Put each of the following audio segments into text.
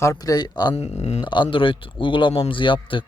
CarPlay an- Android uygulamamızı yaptık.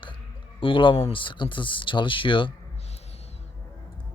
Uygulamamız sıkıntısız çalışıyor.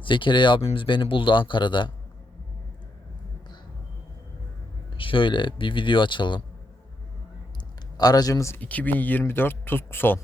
Zekeriya abimiz beni buldu Ankara'da. Şöyle bir video açalım. Aracımız 2024 Tucson.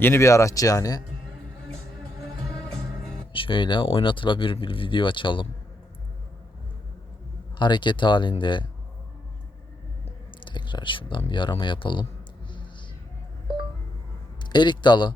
Yeni bir araç yani. Şöyle oynatılabilir bir video açalım. Hareket halinde. Tekrar şuradan bir arama yapalım. Erik dalı.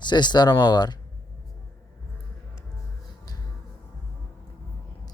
Sesli arama var.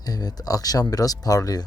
Evet, akşam biraz parlıyor.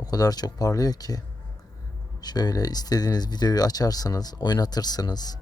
O kadar çok parlıyor ki. Şöyle istediğiniz videoyu açarsınız, oynatırsınız.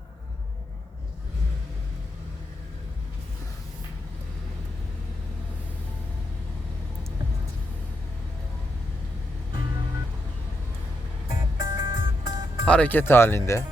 Hareket halinde.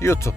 YouTube.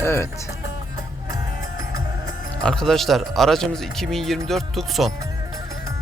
Evet. Arkadaşlar aracımız 2024 Tucson.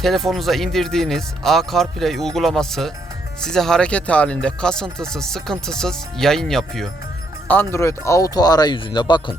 Telefonunuza indirdiğiniz A CarPlay uygulaması size hareket halinde kasıntısız, sıkıntısız yayın yapıyor. Android Auto arayüzünde bakın.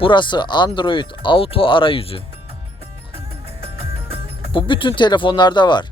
Burası Android Auto arayüzü. Bu bütün telefonlarda var.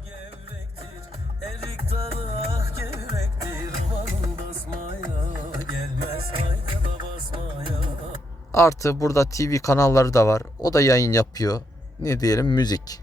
Artı burada TV kanalları da var. O da yayın yapıyor. Ne diyelim müzik.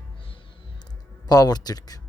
Power Türk.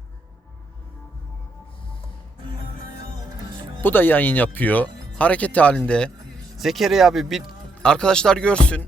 Bu da yayın yapıyor. Hareket halinde. Zekeriya abi bir arkadaşlar görsün.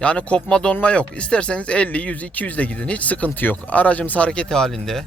Yani kopma donma yok. İsterseniz 50, 100, 200 de gidin. Hiç sıkıntı yok. Aracımız hareket halinde.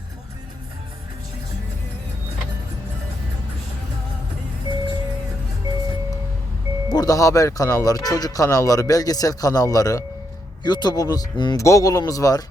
Burada haber kanalları, çocuk kanalları, belgesel kanalları, YouTube'umuz, hmm, Google'umuz var.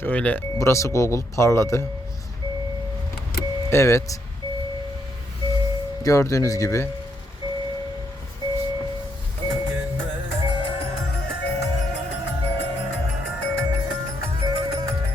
Şöyle burası Google parladı. Evet. Gördüğünüz gibi.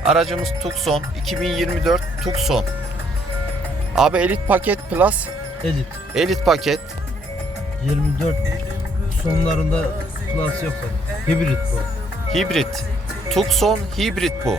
Aracımız Tucson 2024 Tucson. Abi Elite paket Plus, Elit. Elite paket. 24 sonlarında plus yok. zaten. Hibrit bu. Hibrit. Tucson hibrit bu.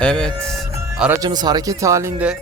Evet. Aracımız hareket halinde.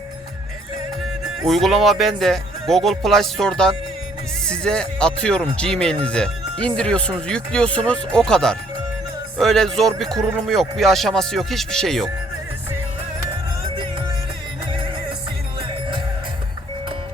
Uygulama bende. Google Play Store'dan size atıyorum Gmail'inize. İndiriyorsunuz, yüklüyorsunuz o kadar. Öyle zor bir kurulumu yok, bir aşaması yok, hiçbir şey yok.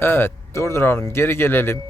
Evet, durduralım, geri gelelim.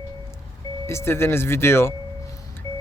İstediğiniz video,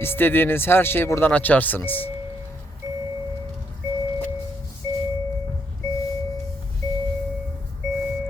istediğiniz her şeyi buradan açarsınız.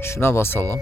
Şuna basalım.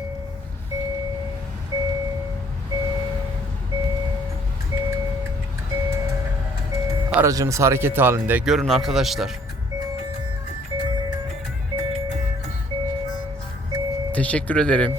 Aracımız hareket halinde. Görün arkadaşlar. Teşekkür ederim.